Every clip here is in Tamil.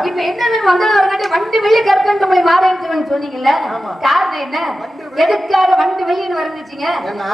இப்ப என்ன வந்தது வரங்காட்டி வண்டு வெளிய கற்கண்டு போய் மாதேன்னு சொன்னீங்கல்ல? ஆமா. காரணம் என்ன? வண்டு வெளி- எதுக்காக வண்டு வெளியின்னு வந்துச்சுங்க ஏன்னா?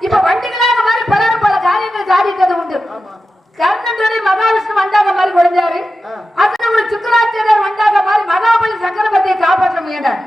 இப்ப வண்டுகளாக மாதிரி பலரும் பல காரியங்கள் சாதித்தது உண்டு. ஆமா. கர்ணனுடைய மகாவிஷ்ணு வந்தாக மாதிரி குறைஞ்சாரு ஆ. அதுல ஒரு சுக்கராச்சாரியர் வந்தாக மாதிரி மகாபலி சக்கரவர்த்தியை காப்பாற்ற முயன்றார்.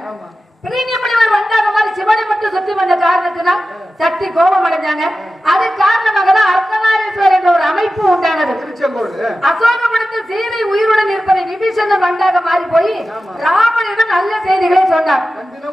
பிரீமியமணிவர் மாதிரி சிவனை மட்டும் சுத்தி வந்த காரணத்தினால் சக்தி கோபம் அடைஞ்சாங்க. அது காரணமாக தான் அர்த்தநாரீஸ்வரர் என்ற ஒரு அமைப்பு உண்டானது. அசோகமனத்தில் சீதை உயிருடன் இருப்பதை விபீஷணன் வந்தாக மாறி போய். ராமனிடம் நல்ல செய்திகளை சொன்னார்.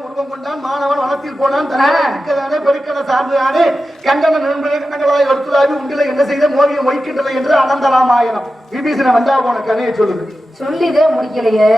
உருவம் கொண்டான் மாணவன் வனத்தில் போனான் தன்னை இருக்கதானே பெருக்கன சார்ந்ததானே கண்டன நண்பர்களே கண்டங்களாய் எடுத்துலாவி உண்டில என்ன செய்த மோதியம் வைக்கின்றன என்று அனந்த ராமாயணம் விபீஷண வந்தா போன கதையை சொல்லுது. சொல்லிதே முடிக்கலையே.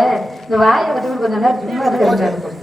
இந்த வாயை வச்சு கொஞ்ச நேரம் சும்மா இருக்க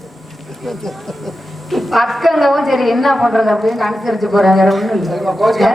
பக்கங்கவும் சரி என்ன பண்றது அப்படின்னு அனுசரிச்சு போறாங்க ஒண்ணும் இல்ல.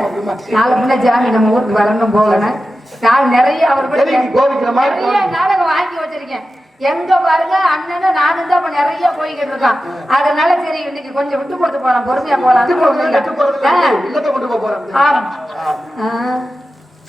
நாலு பிள்ளை ஜாமி நம்ம ஊருக்கு வரணும் போகணும். நான் நிறைய அவர் கூட சரி, நீ கோபிக்கிற மாதிரி நிறைய நாடகம் வாங்கி வச்சிருக்கேன். எங்க பாருங்க அண்ணனும் நானும் தான் நிறைய போய்கிட்டு இருக்கான் அதனால சரி இன்னைக்கு கொஞ்சம் விட்டு கொடுத்து போலாம். பொறுமையா போலாம்.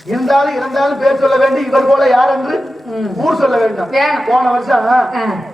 இருந்தாலும் இருந்தாலும் பேர் சொல்ல வேண்டும் இவர் போல யார் என்று ஊர் சொல்ல வேண்டும். போன வருஷம் ஆ.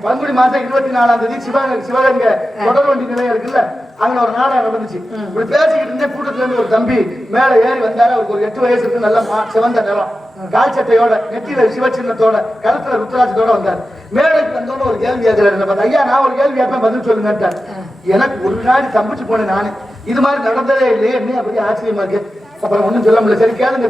பங்குனி மாசம் இருபத்தி நாலாம் தேதி சிவகங்கை சிவகங்கை தொடர் வண்டி நிலையம் இருக்குல்ல அங்க ஒரு நாடகம் நடந்துச்சு. இப்படி பேசிக்கிட்டு இருந்தே கூட்டத்துல இருந்து ஒரு தம்பி மேல ஏறி வந்தாரு. அவருக்கு ஒரு எட்டு வயசு இருக்கு நல்ல சிவந்த நிறம். கால் சட்டையோட நெத்தியில சிவச்சின்னத்தோட கழுத்துல ருத்ராட்சத்தோட வந்தார். மேடைக்கு வந்தோன்னு ஒரு கேள்வி கேட்கிறாரு. ஐயா நான் ஒரு கேள்வி கேட்பேன் பதில் சொல்லுங்கன்ட்டார். எனக்கு ஒரு நாடி தம்பிச்சு போனேன் நானு. இது மாதிரி நடந்ததே இல்லையே என்ன அப்படி ஆச்சரியமா இருக்கு. அப்புறம் ஒண்ணும் சொல்ல முடியல. சரி கேளுங்க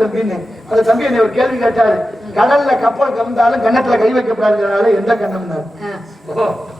தம்பின்னு அந்த தம்பி என்னை ஒரு கேள்வி கேட்டாரு. கடல்ல கப்பல் கவிழ்ந்தாலும் கன்னத்துல கை வைக்கப்படாதுங்கிறனால எந்த கண்ணம்னாரு.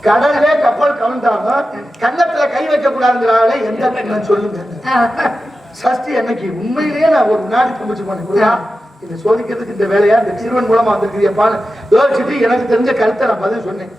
கடல்லே கப்பல் கவிழ்ந்தாலும் கன்னத்துல கை வைக்க கூடாதுங்கிறால எந்த கண்ணம் சொல்லுங்க. சஷ்டி அன்னைக்கு உண்மையிலேயே நான் ஒரு நாடி கும்பிச்சு போனேன். புரியுதா? இதை சோதிக்கிறதுக்கு இந்த வேலையா? இந்த சிறுவன் மூலமா வந்திருக்கிறியப்பான்னு யோசிச்சுட்டு எனக்கு தெரிஞ்ச கருத்தை நான் பதில் சொன்னேன்.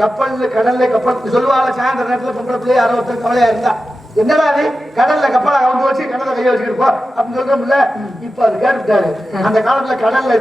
கப்பல்ல கடல்ல கப்பல் சொல்லுவாங்க சாயந்தர நேரத்துல பொம்பளை பிள்ளை யாரோ ஒருத்தர் கவலையா இருந்தா. என்னடா அது கடல்ல கப்பலை? கவுந்து வச்சு கடல்ல கையை வச்சுக்கிட்டு போ. அப்படின்னு சொல்றோம்ல இப்ப அது கேட்டுட்டாரு. அந்த காலத்துல கடல்ல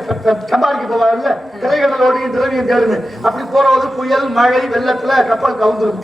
சம்பாதிக்க போவாருல்ல? திரைகடல் போவாங்கல்ல திரைக்கடலோடையும் திரவியம் அப்படி போறது புயல் மழை வெள்ளத்துல கப்பல் கவுந்துரும்.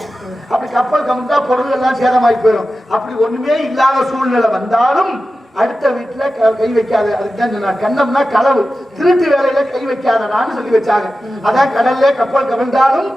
அப்படி கப்பல் கவுந்தா பொருள் எல்லாம் சேதமாகி போயிடும் அப்படி ஒண்ணுமே இல்லாத சூழ்நிலை வந்தாலும் அடுத்த வீட்டுல க- கை வைக்காத. அதுக்கு தான் கண்ணம்னா களவு திருட்டு வேலையில கை வைக்காதடான்னு சொல்லி வச்சாங்க. அதான் கடல்ல கப்பல் கவிழ்ந்தாலும்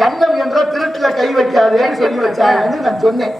கண்ணம் என்ற திருட்டுல கை வைக்காதேன்னு சொல்லி வச்சாங்கன்னு நான் சொன்னேன்.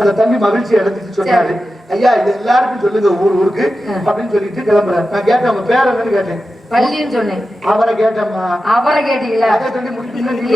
அந்த தம்பி மகிழ்ச்சி எடுத்துட்டு சொன்னாரு. ஐயா இது எல்லாருக்கும் சொல்லுங்க ஊர் ஊருக்கு அப்படின்னு சொல்லிட்டு கிளம்புறாரு. நான் கேட்டேன் உங்க பேர் என்னன்னு கேட்டேன். பள்ளின்னு சொன்னேன். அவரை கேட்டேம்மா. அவரை கேட்டீங்களா? அதை சொல்லி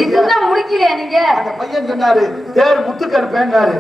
இன்னும் முடிக்கலையா நீங்க? அந்த பையன் சொன்னாரு தேர் முத்துக்கருப்பேன்னாரு.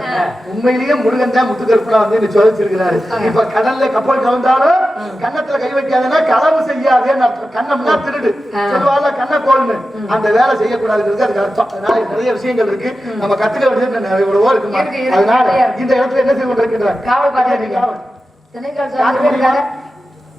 உண்மையிலேயே முருகன் தான் முத்துக்கருப்பா வந்து சொல்லிச்சிருக்கிறாரு இப்ப கடல்ல கப்பல் கலந்தாலும் கன்னத்துல கை வைக்காதனா களவு செய்யாதேன்னு அர்த்தம். கண்ணம்னா திருடு. சொல்லுவாங்க கண்ண கோல்னு அந்த வேலை செய்யக்கூடாதுங்கிறது அதுக்கு அர்த்தம். அதனால நிறைய விஷயங்கள் இருக்கு. நம்ம கத்துக்க வேண்டியது நிறைய எவ்வளவோ இருக்குமா இருக்கு, இருக்கு, அதனால. இந்த இடத்துல என்ன செய்ய கொண்டிருக்கிறார் காவல்.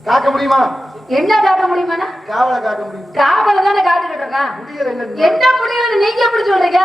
காக்க முடியுமா? என்ன காக்க முடியுமாண்ணா காவலை காக்க முடியும். காவல தானே காத்துக்கிட்டு இருக்கான். முடியல என்ன முடியலன்னு நீங்க எப்படி சொல்றீங்க.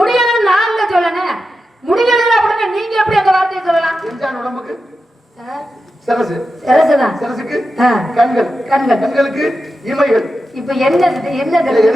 முடியலன்னு நான்ல சொல்லணும் முடியல அப்படின்னு நீங்க எப்படி அந்த வார்த்தையை சொல்லலாம்? எஞ்சான் உடம்புக்கு? சிரசு. சரிசுதான் சிரசுக்கு. கண்கள். கண்கள். கண்களுக்கு இமைகள். இப்ப என்ன என்ன எது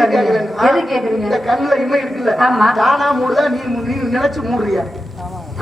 கேக்குறீங்க கண்ணுல இமை இருக்குல்ல. ஆமா. தானா மூடுதா? நீ நீ நினைச்சு மூடுறியா?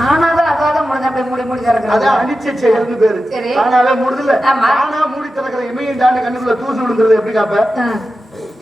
ஆனாதான் அதான் முடிதான் போய் மூடி மூடி அதான் திறக்கிறது அனிச்சை செயல்னு பேரு. சரி. தானாவே மூடுதுல்ல ஆமா. தானா மூடி திறக்கிற இமையும் தாண்டி கண்ணுக்குள்ள தூசு விழுந்துருது. எப்படி காப்ப.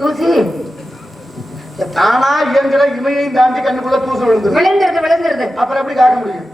தூசி. தானா இயங்குற இமையையும் தாண்டி கண்ணுக்குள்ள தூசு விழுந்துருது. விழுந்துருது விழுந்துருது. அப்புறம் எப்படி காக்க முடியும்?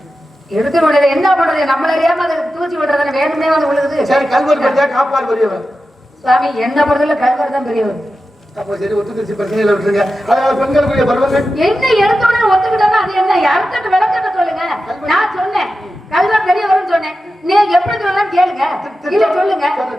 எடுத்து விடுறது என்ன பண்றது? நம்மள அறியாம அதை தூசி விடுறதுன்னு வேணுமே வந்து விழுகுது. சரி கல்வர் பெரியா காப்பார் பெரியவர். சுவாமி என்ன பொறுத்தல கல்வர் தான் பெரியவர். அப்போ சரி ஒத்துக்கிச்சு பிரச்சனையில விட்டுருங்க. அதனால பெண்களுக்குரிய பருவங்கள். என்ன எடுத்த உடனே ஒத்துக்கிட்டா அது என்ன யார்கிட்ட விளக்கத்தை சொல்லுங்க நான் சொன்னேன் கல்வர் பெரியவர்னு சொன்னேன் நீ எப்படி சொல்லலாம் கேளுங்க இல்ல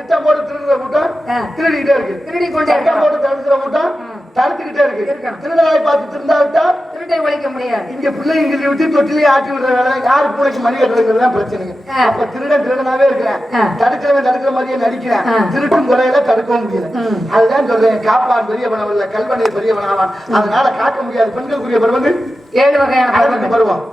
திட்டம் போட்டு திருடுற கூட்டம். திருடிக்கிட்டே இருக்கு. திருடி கொண்டே இருக்கான். போட்டு தடுக்கிற கூட்டம் தடுத்துக்கிட்டே இருக்கு. திருடனாய் பார்த்து திருந்தா விட்டா திருட்டை ஒழிக்க முடியாது. இங்க பிள்ளைங்க கிள்ளி விட்டு தொட்டிலே ஆட்டி விடுற வேலை யாரு பூனைக்கு மணி கட்டுறதுங்கிறது தான் பிரச்சனைங்க. அப்ப திருடன் திருடனாவே இருக்கிறேன். தடுக்கிறவன் தடுக்கிற மாதிரியே நடிக்கிறேன். திருட்டும் குறையில தடுக்கவும் முடியல. அதுதான் சொல்றேன். காப்பான் பெரியவன் அல்ல கல்வனை பெரியவன் ஆவான். அதனால காக்க முடியாது. பெண்களுக்குரிய பருவங்கள்? ஏழு வகையான. பருவம்.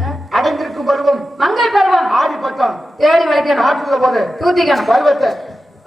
ஆ? அடங்கிருக்கும் பருவம். மங்கை பருவம். ஆடி பட்டம் தேடி வளைக்கணும் நாட்டுல போது தூத்திக்கணும். பருவத்தை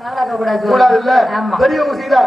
கூடாது இல்ல பெரியவங்க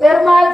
பெருமாள்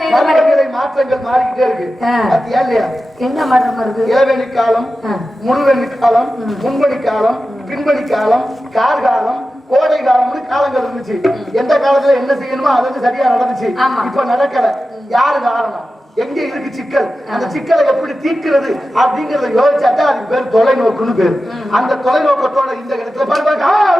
மாற்றங்கள் மாறிக்கிட்டே இருக்கு. பாத்தியா இல்லையா? என்ன மாற்றம் வருது? இளவேணி காலம் ஆ. முழுவேணி காலம் முன்பணி காலம் பின்பணி காலம் கார்காலம் கோடை காலம்னு காலங்கள் இருந்துச்சு. எந்த காலத்துல என்ன செய்யணுமோ அது வந்து சரியா நடந்துச்சு. இப்ப நடக்கல. யாரு காரணம்? எங்க இருக்கு சிக்கல்? அந்த சிக்கலை எப்படி தீர்க்கிறது அப்படிங்கறத யோசிச்சாட்டா அதுக்கு பேர் தொலைநோக்குன்னு பேர். அந்த தொலைநோக்கத்தோட இந்த இடத்துல பாருங்க.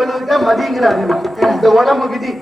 வெல்வதற்கு தான் மதிங்கிறாங்க இந்த உடம்பு விதி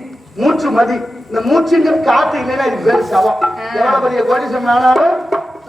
மூச்சு மதி. இந்த மூச்சுங்கிற காத்து இல்லைன்னா இது பேர் சவம். எவ்வளவு பெரிய கோடீஸ்வரன் ஆனாலும்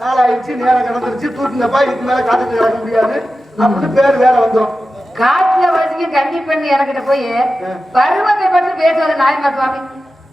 நாளாயிடுச்சு நேரம் கிடந்துருச்சு தூக்குங்கப்பா இதுக்கு மேல காத்துட்டு கிடக்க முடியாது. அப்படின்னு பேர் வேற வந்துடும் காட்டுல வரைக்கும் கன்னி பெண் எனக்கிட்ட போய் பருவத்தை பற்றி பேசுவது நாயமா சுவாமி.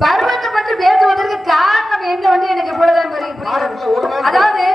பருவத்தை பற்றி பேசுவதற்கு காரணம் என்ன வந்து எனக்கு இப்பொழுதுதான் அதாவது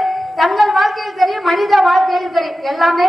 தங்கள் வாழ்க்கையில் தெரியும் மனித வாழ்க்கையில் தெரியும். எல்லாமே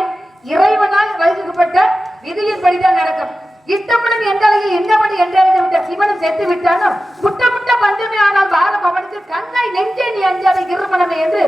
இறைவனால் வகுக்கப்பட்ட விதியின் படிதான் நடக்கும். இஷ்டப்படும் எந்த அழகில் என்னபடி என்றெழுதி விட்ட சிவனும் செத்து விட்டாலும் முட்ட முட்ட பஞ்சமே ஆனால் பாரம் அவனுக்கு கண்ணை நெஞ்சே நீ அஞ்சாத இருமணமே என்று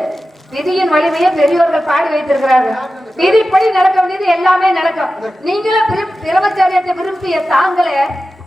விதியின் வலிமையை பெரியோர்கள் பாடி வைத்திருக்கிறார்கள். விதிப்படி நடக்க வேண்டியது எல்லாமே நடக்கும். நீங்களும் பிர- விரும்பிய தாங்களே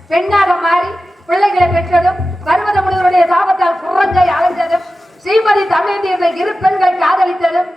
பெண்ணாக மாறி பிள்ளைகளை பெற்றதும் பருவத முனிவருடைய சாபத்தால் குரங்கை அலைந்ததும் ஸ்ரீமதி தமிழந்தியத்தை இரு பெண்கள் காதலித்ததும்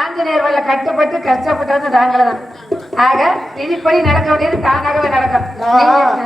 ஆஞ்சநேயர் வல்ல கட்டுப்பட்டு கஷ்டப்பட்டது தாங்களே தான். ஆக விதிப்படி நடக்க வேண்டியது தானாகவே நடக்கும்.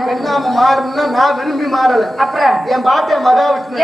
பெண்ணாம மாறணும்னா நான் விரும்பி மாறல. அப்புறம் என் பாட்டை மகாவிஷ்ணு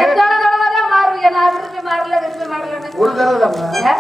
மாறுவீங்க? நான் விரும்பி மாறல விரும்பி மாறலன்னு. ஒரு தடவை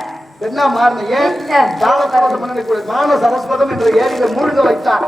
என்ன மாறின ஏன்? காலத்தாமதம் பண்ணக்கூடாது ஞான சரஸ்வதம் என்ற ஏரியில மூழ்க வைத்தார்.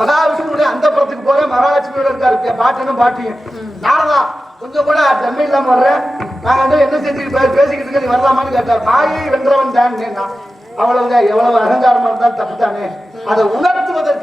மகாவிஷ்ணுடைய அந்த புறத்துக்கு போற மகாலட்சுமியோட இருக்காரு. பாட்டனும் பாட்டியும். நாரதா கொஞ்சம் கூட தன்மை இல்லாம வர்றேன். நாங்க வந்து என்ன செஞ்சுட்டு பேசிக்கிட்டு இருக்க நீ வரலாமான்னு கேட்டார். மாயை வென்றவன் தான். நான் அவ்வளவுதான். எவ்வளவு அகங்காரமா இருந்தாலும் தப்புத்தானே அதை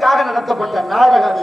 உணர்த்துவதற்காக நடத்தப்பட்ட நாடகம்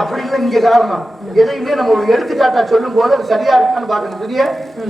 அப்படி இல்லை இங்க காரணம் எதையுமே நம்ம ஒரு எடுத்துக்காட்டா சொல்லும் போது அது சரியா இருக்கான்னு பாக்கணும் பெரிய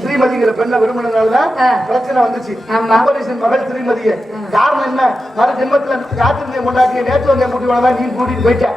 ஸ்ரீமதிங்கிற பெண்ணை விரும்பினதுனாலதான். பிரச்சனை வந்துச்சு. அம்பரீஷன் மகள் திருமதிய காரணம் என்ன? மறு ஜென்மத்துல காத்திருந்தே கொண்டாட்டி நேற்று வந்தே கூட்டி வளதான் நீ கூட்டிட்டு போயிட்ட.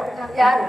யாரு?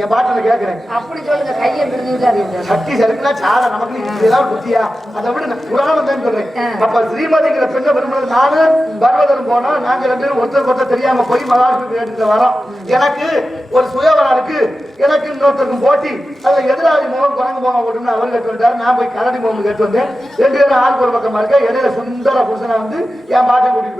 என் பாட்டனை கேட்கிறேன் அப்படி சொல்லுங்க கையை பிரிஞ்சுட்டாரு சக்தி சருக்குனா சாட நமக்கு இதுதான் புத்தியா? அதை விட நான் புராணம் தான் சொல்றேன். அப்ப ஸ்ரீமதிங்கிற பெண்ணை விரும்புறது நானு பர்வதரும் போனா நாங்க ரெண்டு பேரும் ஒருத்தருக்கு ஒருத்தர் தெரியாம போய் மகாலட்சுமி கேட்டுட்டு வரோம். எனக்கு ஒரு சுயவரம் இருக்கு எனக்கு இன்னொருத்தருக்கும் போட்டி அதுல எதிராளி முகம் குரங்கு முகம் போட்டுன்னு அவர் கேட்டு வந்தாரு. நான் போய் கரடி முகம் கேட்டு வந்தேன். ரெண்டு பேரும் ஆள் ஒரு பக்கமா இருக்க இடையில சுந்தர புருஷனா வந்து என் பாட்டை கூட்டிட்டு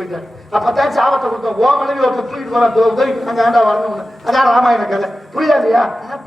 போயிட்டார். அப்பதான் சாபத்தை கொடுத்தோம். ஓ மனைவி ஒருத்தர் தூக்கிட்டு போனா உதவி நாங்க ஆண்டா வரணும் அதான் ராமாயண கதை. புரியுதா இல்லையா?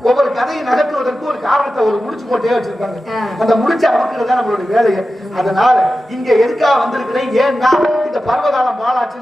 ஒவ்வொரு கதையை நகர்த்துவதற்கு ஒரு காரணத்தை ஒரு முடிச்சு போட்டே வச்சிருக்காங்க. அந்த முடிச்ச அமுக்கிறது தான் நம்மளுடைய வேலையை. அதனால இங்க எதுக்காக வந்திருக்கிறேன்? ஏன்னா இந்த பருவகாலம் பாலாச்சு